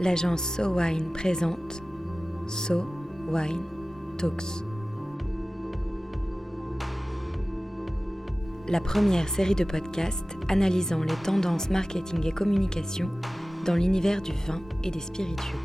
l'agence So Wine présente So Wine Talks. La première série de podcasts analysant les tendances marketing et communication dans l'univers du vin et des spiritueux.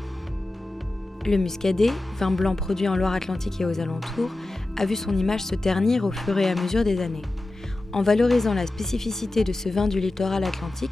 Le muscadet, vin blanc produit en Loire-Atlantique et aux alentours, a vu son image se ternir au fur et à mesure des années. En valorisant la spécificité de ce vin du littoral atlantique,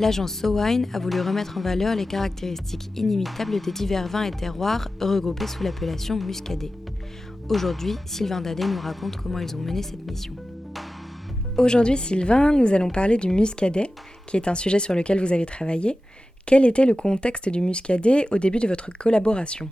l'agence SoWine a voulu remettre en valeur les caractéristiques inimitables des divers vins et terroirs regroupés sous l'appellation muscadet. Aujourd'hui, Sylvain Dadé nous raconte comment ils ont mené cette mission. Aujourd'hui, Sylvain, nous allons parler du muscadet, qui est un sujet sur lequel vous avez travaillé. Quel était le contexte du muscadet au début de votre collaboration?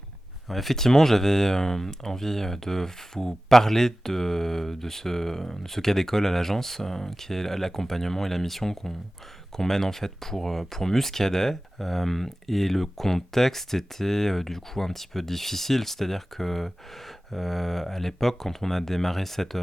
Effectivement, j'avais euh, envie euh, de vous parler de, ce, cas d'école à l'agence, euh, qui est l'accompagnement et la mission qu'on mène en fait pour, Muscadet. et le contexte était du coup un petit peu difficile, c'est-à-dire que à l'époque, quand on a démarré cette,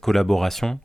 collaboration,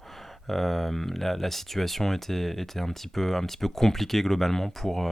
la, situation était, un, petit peu, compliquée globalement pour,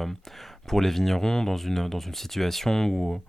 les vignerons dans une situation où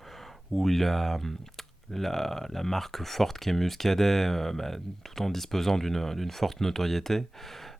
où la, la, marque forte qui est Muscadet, euh, bah, tout en disposant d'une forte notoriété,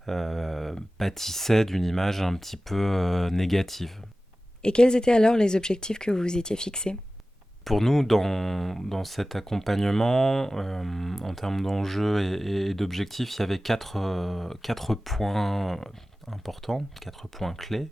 euh, pâtissait d'une image un petit peu euh, négative. Et quels étaient alors les objectifs que vous étiez fixés? Pour nous, dans, dans cet accompagnement, en termes d'enjeux et, d'objectifs, il y avait quatre, quatre points importants, quatre points clés.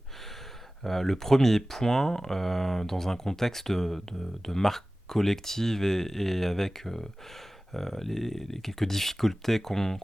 Euh, le premier point, euh, dans un contexte de, marque collective et, avec euh, les, quelques difficultés qu'on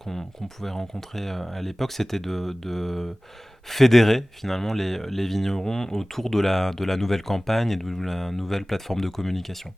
pouvait rencontrer à l'époque, c'était de, fédérer finalement les, vignerons autour de la, nouvelle campagne et de la nouvelle plateforme de communication.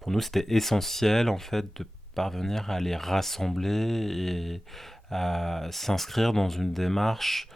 Pour nous, c'était essentiel en fait de parvenir à les rassembler et à s'inscrire dans une démarche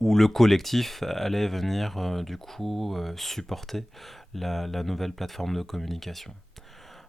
où le collectif allait venir euh, du coup euh, supporter la, nouvelle plateforme de communication.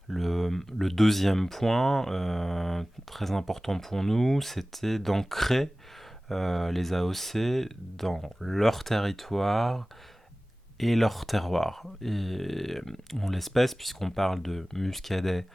Le, deuxième point, euh, très important pour nous, c'était d'ancrer les AOC dans leur territoire et leur terroir. Et en l'espèce, puisqu'on parle de muscadet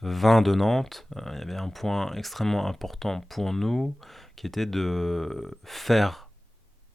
vin de Nantes, il y avait un point extrêmement important pour nous qui était de faire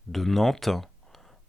de Nantes,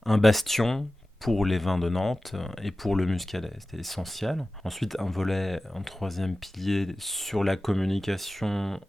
un bastion pour les vins de Nantes et pour le muscadet. C'était essentiel. Ensuite, un volet, un troisième pilier sur la communication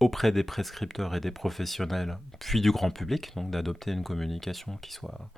auprès des prescripteurs et des professionnels, puis du grand public, donc d'adopter une communication qui soit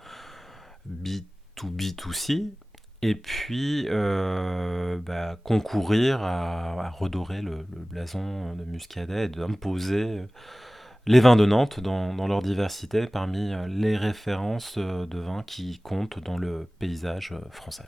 B2B2C, et puis euh, bah, concourir à, redorer le, blason de Muscadet et d'imposer les vins de Nantes dans, leur diversité parmi euh, les références euh, de vins qui comptent dans le paysage euh, français.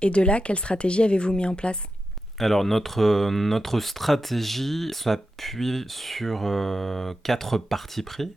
Et de là, quelle stratégie avez-vous mis en place? Alors notre, notre stratégie s'appuie sur quatre partis pris.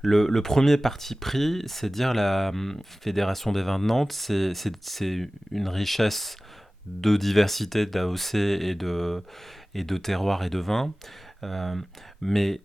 Le, premier parti pris, c'est dire la Fédération des vins de Nantes, c'est une richesse de diversité d'AOC et de, et de terroirs et de vins. mais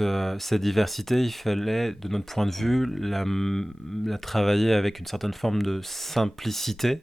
euh, cette, diversité, il fallait, de notre point de vue, la, travailler avec une certaine forme de simplicité.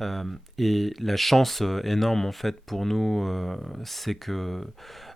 Euh, et la chance euh, énorme, en fait, pour nous, c'est que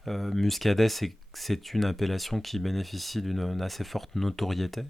Muscadet, c'est une appellation qui bénéficie d'une assez forte notoriété.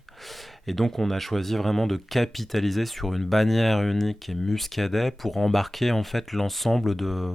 Et donc, on a choisi vraiment de capitaliser sur une bannière unique et Muscadet pour embarquer, en fait, l'ensemble de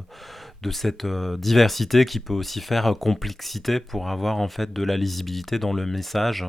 de cette euh, diversité qui peut aussi faire euh, complexité pour avoir en fait de la lisibilité dans le message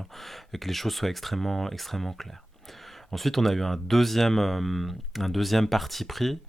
et que les choses soient extrêmement, extrêmement claires. Ensuite, on a eu un deuxième, euh, un deuxième parti pris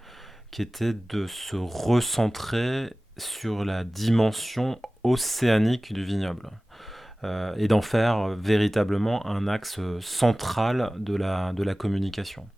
qui était de se recentrer sur la dimension océanique du vignoble et d'en faire véritablement un axe central de la, de la communication.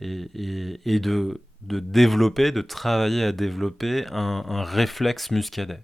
Et, et de de développer, de travailler à développer un, réflexe muscadet.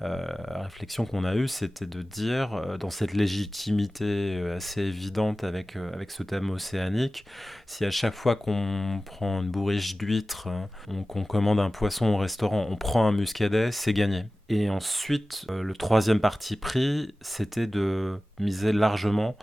Euh, la réflexion qu'on a eue, c'était de dire, euh, dans cette légitimité euh, assez évidente avec, avec ce thème océanique, si à chaque fois qu'on prend une bourriche d'huîtres, hein, qu'on commande un poisson au restaurant, on prend un muscadet, c'est gagné. Et ensuite, le troisième parti pris, c'était de miser largement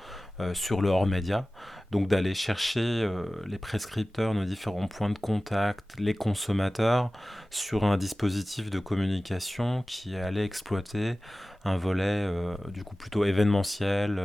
sur le hors-média, donc d'aller chercher les prescripteurs, nos différents points de contact, les consommateurs sur un dispositif de communication qui allait exploiter un volet du coup plutôt événementiel,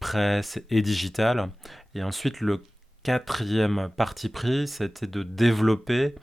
presse et digital. Et ensuite le quatrième parti pris, c'était de développer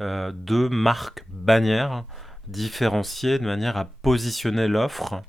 euh, deux marques bannières différenciées de manière à positionner l'offre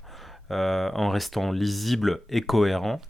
euh, en restant lisible et cohérent.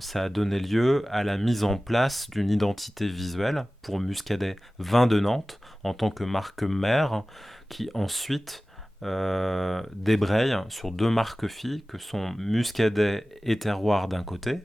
Ça a donné lieu à la mise en place d'une identité visuelle pour Muscadet Vin de Nantes en tant que marque mère qui ensuite euh, débraye sur deux marques filles que sont Muscadet et Terroir d'un côté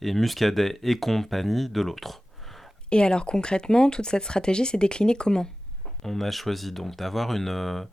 et Muscadet et compagnie de l'autre. Et alors concrètement, toute cette stratégie s'est déclinée comment? On a choisi donc d'avoir une, euh,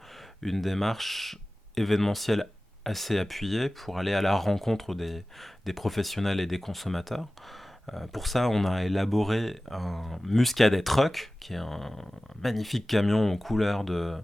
une démarche événementielle assez appuyée pour aller à la rencontre des, professionnels et des consommateurs. Euh, pour ça, on a élaboré un Muscadet Truck, qui est un magnifique camion aux couleurs de,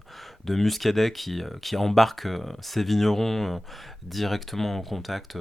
de Muscadet qui, euh, embarque ses vignerons directement en contact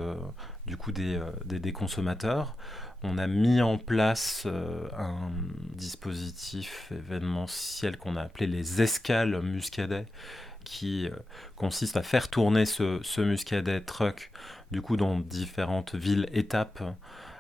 du coup des, consommateurs on a mis en place euh, un dispositif événementiel qu'on a appelé les escales muscadet, qui euh, consiste à faire tourner ce, muscadet truck du coup dans différentes villes étapes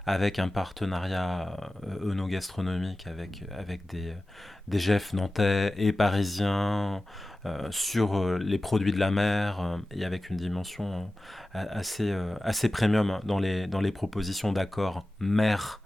avec un partenariat euh, œnogastronomique avec, avec des, chefs nantais et parisiens euh, sur euh, les produits de la mer euh, et avec une dimension assez, assez premium dans les, dans les propositions d'accords mer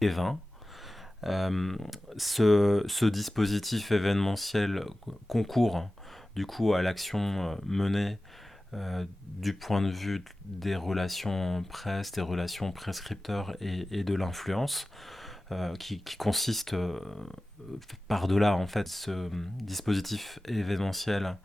et vin. ce, ce, dispositif événementiel concourt du coup à l'action menée du point de vue des relations presse, des relations prescripteurs et, de l'influence. Euh, qui, consiste euh, par-delà en fait ce dispositif événementiel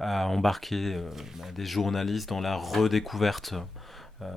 à embarquer euh, bah, des journalistes dans la redécouverte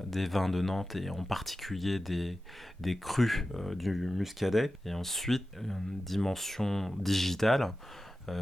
des vins de Nantes et en particulier des, des crus du muscadet. Et ensuite, une dimension digitale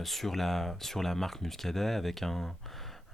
sur, la, sur la marque muscadet avec un,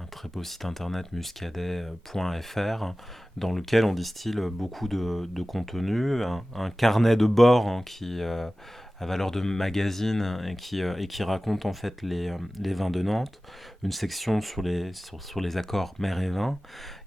un très beau site internet muscadet.fr dans lequel on distille beaucoup de, contenu, un, carnet de bord hein, qui euh, a valeur de magazine et qui, euh, et qui raconte en fait les, euh, les, vins de Nantes, une section sur les, sur, les accords mer et vin,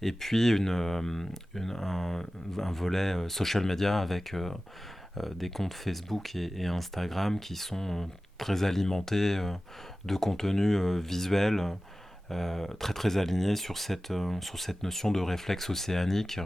et puis une, un, volet social media avec des comptes Facebook et, et, Instagram qui sont très alimentés de contenu visuel. Euh, très très aligné sur cette, euh, sur cette notion de réflexe océanique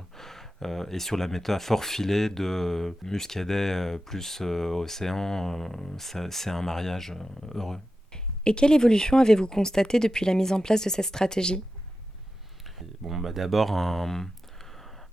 euh, et sur la métaphore filée de muscadet plus océan, c'est un mariage heureux. Et quelle évolution avez-vous constaté depuis la mise en place de cette stratégie? Bon, bah D'abord, un,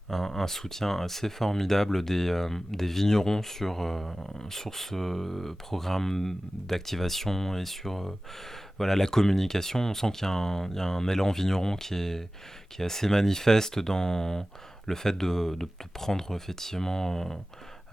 un, soutien assez formidable des, des vignerons sur, sur ce programme d'activation et sur voilà, la communication, on sent qu'il y, a un élan vigneron qui est, qui est assez manifeste dans le fait de, prendre effectivement euh,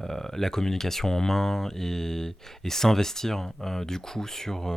euh, la communication en main et, s'investir euh, du coup sur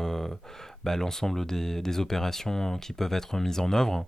bah, l'ensemble des, opérations qui peuvent être mises en œuvre.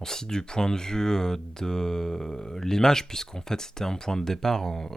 Ensuite, du point de vue de l'image, puisqu'en fait c'était un point de départ hein,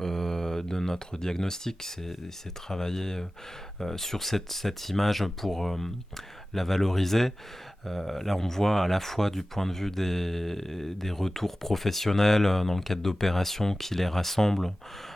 de notre diagnostic, c'est travailler sur cette, image pour la valoriser. Euh, là, on voit à la fois du point de vue des retours professionnels dans le cadre d'opérations qui les rassemblent,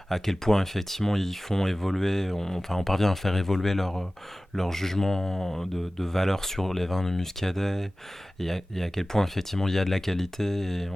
à quel point effectivement ils font évoluer, enfin on parvient à faire évoluer leur, leur jugement de, de valeur sur les vins de muscadet, et à, à, quel point effectivement il y a de la qualité, et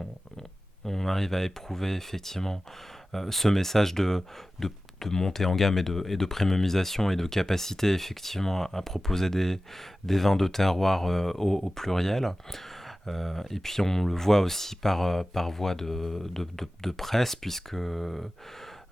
on, arrive à éprouver effectivement euh, ce message de, de, de, montée en gamme et de, et de premiumisation et de capacité effectivement à, proposer des, des, vins de terroir euh, au, au, pluriel. Euh, et puis on le voit aussi par, par voie de, de, de presse, puisque euh,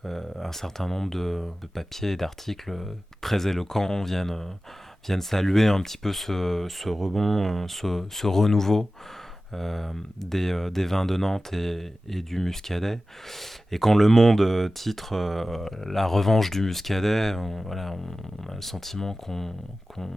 un certain nombre de, papiers et d'articles très éloquents viennent, viennent saluer un petit peu ce, rebond, ce, ce renouveau euh, des, euh, vins de Nantes et, du muscadet. Et quand Le Monde titre La revanche du muscadet, on, voilà, on, a le sentiment qu'on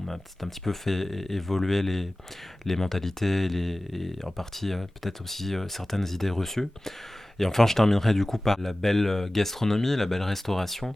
a un petit peu fait évoluer les, les mentalités les, et en partie peut-être aussi certaines idées reçues. Et enfin, je terminerai du coup par la belle gastronomie, la belle restauration.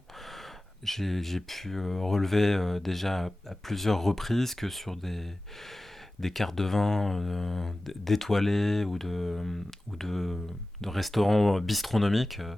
J'ai pu relever déjà à plusieurs reprises que sur des, cartes de vin euh, d'étoilés ou de, restaurants bistronomiques. Euh,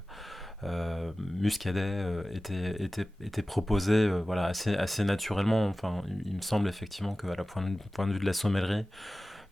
euh Muscadet euh, était, proposé voilà, assez, naturellement. Il, me semble effectivement qu'à la point de vue de la sommellerie,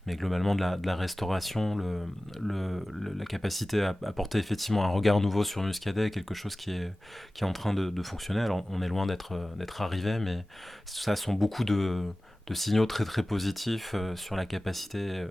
mais globalement de la, de la restauration, le, le, la capacité à apporter effectivement un regard nouveau sur Muscadet est quelque chose qui est, qui est en train de, de fonctionner. Alors on est loin d'être arrivé, mais ça sont beaucoup de, de signaux très très positifs euh, sur la capacité euh,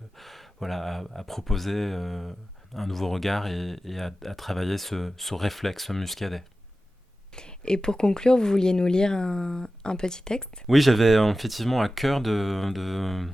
voilà, à, proposer euh, un nouveau regard et, à, travailler ce, réflexe muscadet. Et pour conclure, vous vouliez nous lire un, petit texte? Oui, j'avais effectivement à cœur de,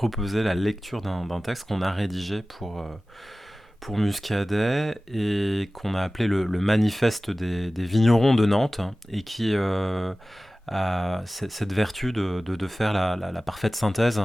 proposer la lecture d'un texte qu'on a rédigé pour, pour Muscadet et qu'on a appelé le, manifeste des, vignerons de Nantes et qui à cette vertu de, de, faire la, la, parfaite synthèse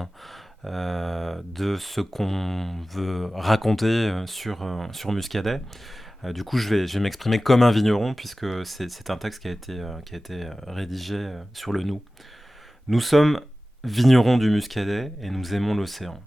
euh, de ce qu'on veut raconter euh, sur, euh, sur Muscadet. du coup, je vais, je vais m'exprimer comme un vigneron, puisque c'est un texte qui a été, qui a été rédigé sur le nous. Nous sommes vignerons du Muscadet et nous aimons l'océan,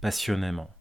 passionnément,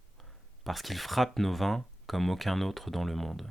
parce qu'il frappe nos vins comme aucun autre dans le monde.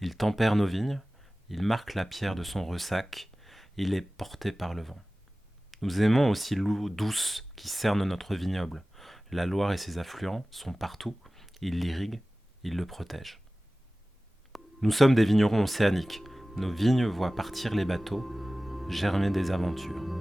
Il tempère nos vignes, il marque la pierre de son ressac, il est porté par le vent. Nous aimons aussi l'eau douce qui cerne notre vignoble. La Loire et ses affluents sont partout, il l'irrigue, il le protège. Nous sommes des vignerons océaniques, nos vignes voient partir les bateaux, germer des aventures.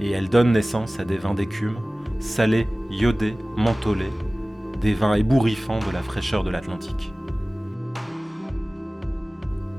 Et elles donnent naissance à des vins d'écume, salés, iodés, mentholés, des vins ébouriffants de la fraîcheur de l'Atlantique.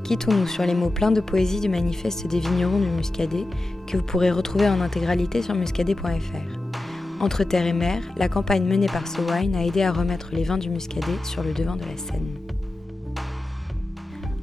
Quittons-nous sur les mots pleins de poésie du manifeste des vignerons du Muscadet, que vous pourrez retrouver en intégralité sur muscadet.fr. Entre terre et mer, la campagne menée par SoWine a aidé à remettre les vins du Muscadet sur le devant de la scène.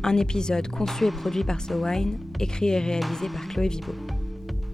Un épisode conçu et produit par SoWine, écrit et réalisé par Chloé Vibo.